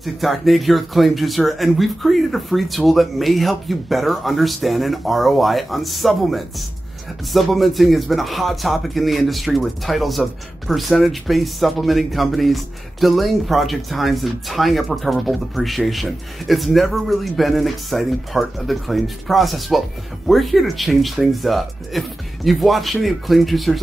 TikTok Nate here with Claim Juicer, and we've created a free tool that may help you better understand an ROI on supplements. Supplementing has been a hot topic in the industry with titles of percentage-based supplementing companies, delaying project times, and tying up recoverable depreciation. It's never really been an exciting part of the claims process. Well, we're here to change things up. If you've watched any of Claim Juicer's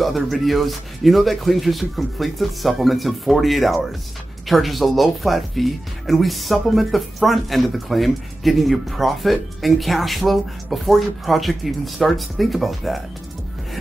other videos, you know that Claim Juicer completes its supplements in 48 hours charges a low flat fee, and we supplement the front end of the claim, getting you profit and cash flow before your project even starts. Think about that.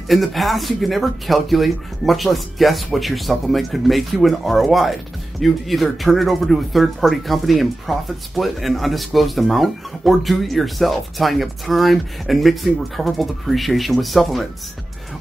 In the past, you could never calculate, much less guess what your supplement could make you in ROI. You'd either turn it over to a third party company and profit split an undisclosed amount, or do it yourself, tying up time and mixing recoverable depreciation with supplements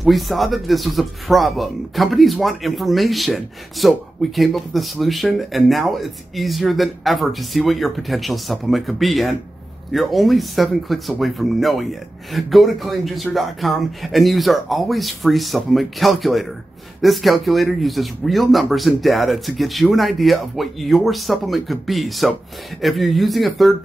we saw that this was a problem. Companies want information. So we came up with a solution and now it's easier than ever to see what your potential supplement could be. And you're only seven clicks away from knowing it. Go to claimjuicer.com and use our always free supplement calculator. This calculator uses real numbers and data to get you an idea of what your supplement could be. So if you're using a third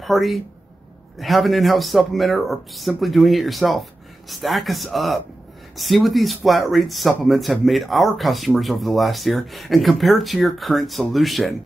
party, have an in-house supplementer, or simply doing it yourself, stack us up. See what these flat rate supplements have made our customers over the last year and compare it to your current solution.